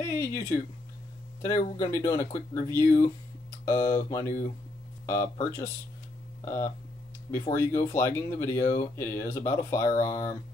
Hey YouTube! Today we're going to be doing a quick review of my new uh, purchase. Uh, before you go flagging the video, it is about a firearm.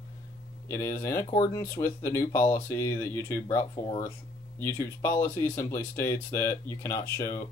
It is in accordance with the new policy that YouTube brought forth. YouTube's policy simply states that you cannot show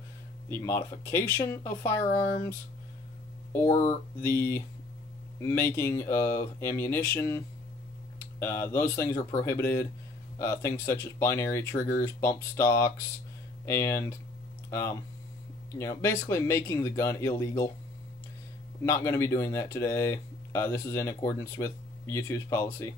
the modification of firearms or the making of ammunition. Uh, those things are prohibited uh, things such as binary triggers, bump stocks, and um, you know basically making the gun illegal. Not going to be doing that today. Uh, this is in accordance with YouTube's policy.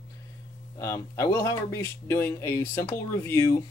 Um, I will, however, be doing a simple review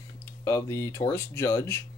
of the Taurus Judge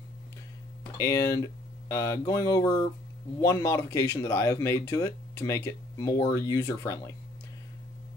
and uh, going over one modification that I have made to it to make it more user friendly.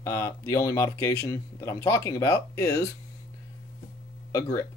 Uh, the only modification that I'm talking about is a grip.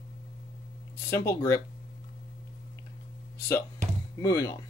Simple grip. So, moving on.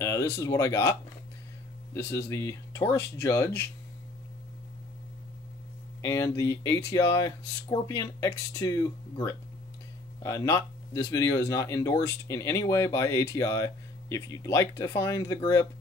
Uh, this is what I got. This is the Taurus Judge and the ATI Scorpion X2 grip. Uh, not this video is not endorsed in any way by ATI. If you'd like to find the grip,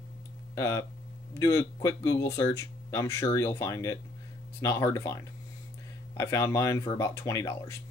uh, do a quick Google search. I'm sure you'll find it. It's not hard to find. I found mine for about twenty dollars.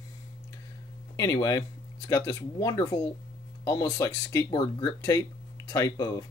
Anyway, it's got this wonderful, almost like skateboard grip tape type of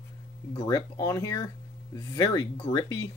grip on here. Very grippy.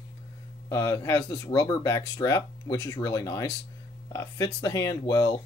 Uh, has this rubber back strap, which is really nice. Uh, fits the hand well.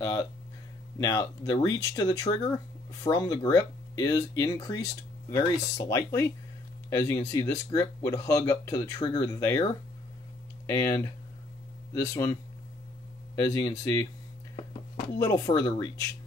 Uh, now, the reach to the trigger from the grip is increased very slightly. As you can see, this grip would hug up to the trigger there. And this one, as you can see, little further reach.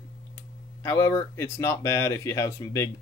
However, it's not bad if you have some big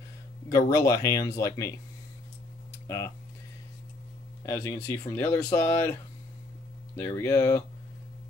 gorilla hands like me. Uh, as you can see from the other side, there we go,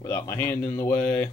without my hand in the way.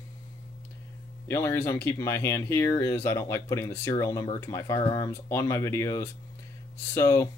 The only reason I'm keeping my hand here is I don't like putting the serial number to my firearms on my videos. So,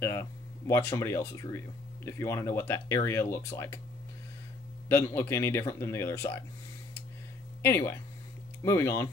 uh, watch somebody else's review if you want to know what that area looks like. Doesn't look any different than the other side. Anyway, moving on.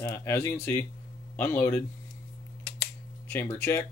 Uh, as you can see, unloaded, chamber check.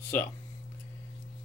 So,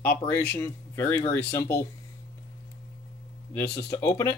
operation, very, very simple. This is to open it.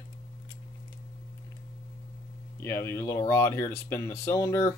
You have your little rod here to spin the cylinder.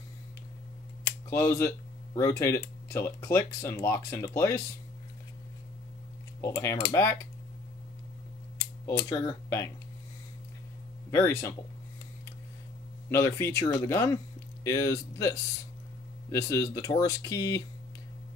Close it, rotate it till it clicks and locks into place. Pull the hammer back. Pull the trigger, bang. Very simple. Another feature of the gun is this. This is the Taurus key.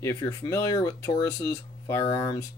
If you're familiar with Taurus's firearms,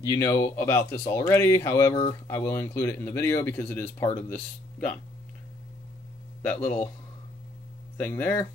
you know about this already. However, I will include it in the video because it is part of this gun. That little thing there.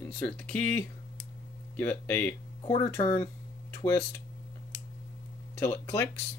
Insert the key. Give it a quarter turn, twist, till it clicks.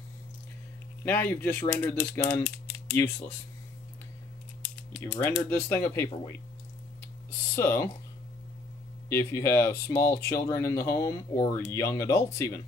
Now you've just rendered this gun useless. You rendered this thing a paperweight. So, if you have small children in the home or young adults even,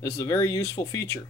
this is a very useful feature.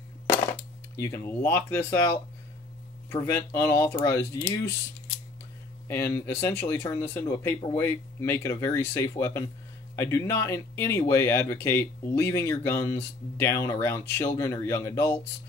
You can lock this out, prevent unauthorized use, and essentially turn this into a paperweight, make it a very safe weapon. I do not in any way advocate leaving your guns down around children or young adults.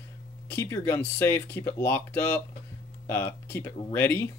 Keep your guns safe, keep it locked up, uh, keep it ready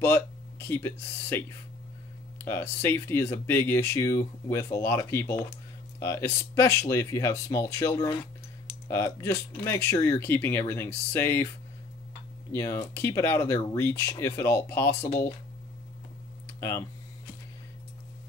but keep it safe. Uh, safety is a big issue with a lot of people, uh, especially if you have small children. Uh, just make sure you're keeping everything safe. You know, keep it out of their reach if at all possible. Um,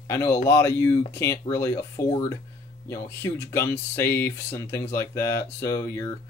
I know a lot of you can't really afford, you know, huge gun safes and things like that, so you're,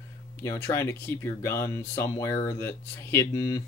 you know, trying to keep your gun somewhere that's hidden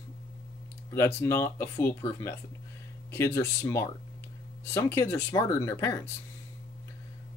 that's not a foolproof method. Kids are smart. Some kids are smarter than their parents.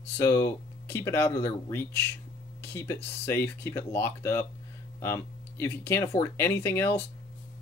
So keep it out of their reach. Keep it safe. Keep it locked up. Um, if you can't afford anything else,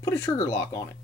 put a trigger lock on it.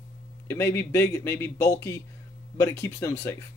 It may be big, it may be bulky, but it keeps them safe.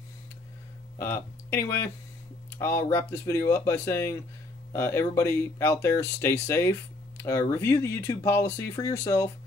Uh, anyway, I'll wrap this video up by saying uh, everybody out there stay safe. Uh, review the YouTube policy for yourself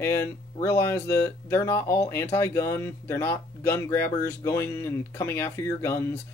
and realize that they're not all anti-gun. They're not gun grabbers going and coming after your guns.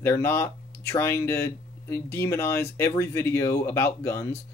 They're not trying to demonize every video about guns.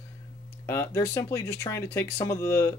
Uh, they're simply just trying to take some of the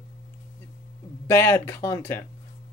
bad content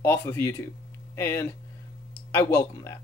off of YouTube, and I welcome that.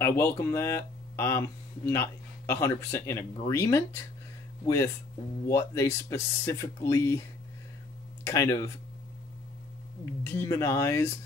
I welcome that. I'm not 100% in agreement with what they specifically kind of demonize.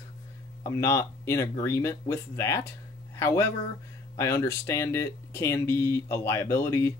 I'm not in agreement with that. However, I understand it can be a liability.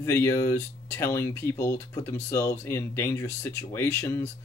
Videos telling people to put themselves in dangerous situations.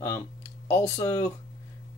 Um, also,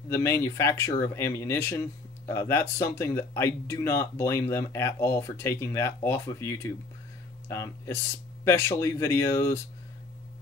the manufacturer of ammunition. Uh, that's something that I do not blame them at all for taking that off of YouTube. Um, especially videos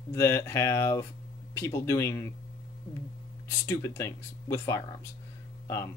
that have people doing stupid things with firearms. Um,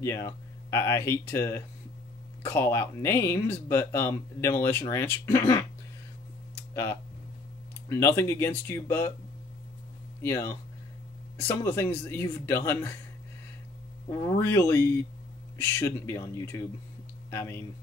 you know, I, I, hate to call out names, but um, Demolition Ranch, uh, nothing against you, but you know, some of the things that you've done really shouldn't be on YouTube. I mean,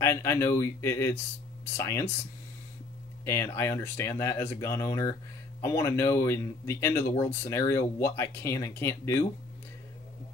I, I know it's science, and I understand that as a gun owner. I want to know in the end of the world scenario what I can and can't do.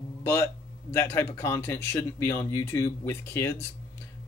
But that type of content shouldn't be on YouTube with kids.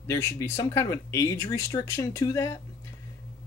There should be some kind of an age restriction to that,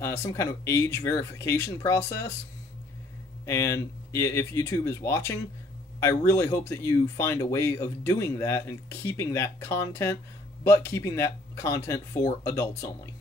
uh, some kind of age verification process. And if YouTube is watching, I really hope that you find a way of doing that and keeping that content, but keeping that content for adults only.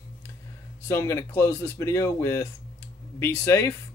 So I'm going to close this video with be safe,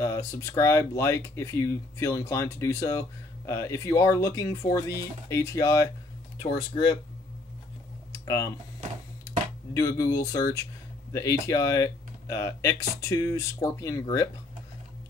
uh, subscribe, like if you feel inclined to do so. Uh, if you are looking for the ATI Taurus grip, um, do a Google search. The ATI uh, X2 Scorpion grip.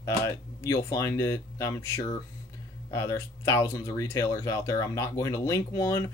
Uh, you'll find it, I'm sure. Uh, there's thousands of retailers out there. I'm not going to link one.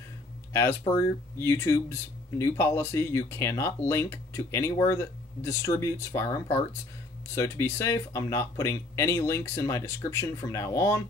As per YouTube's new policy, you cannot link to anywhere that distributes firearm parts. So to be safe, I'm not putting any links in my description from now on.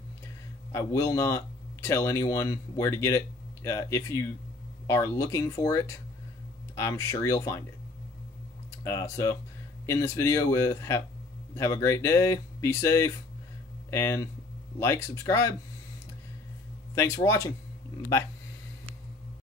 I will not tell anyone where to get it. Uh, if you are looking for it, I'm sure you'll find it. Uh, so, in this video, with have have a great day, be safe, and like, subscribe. Thanks for watching. Bye.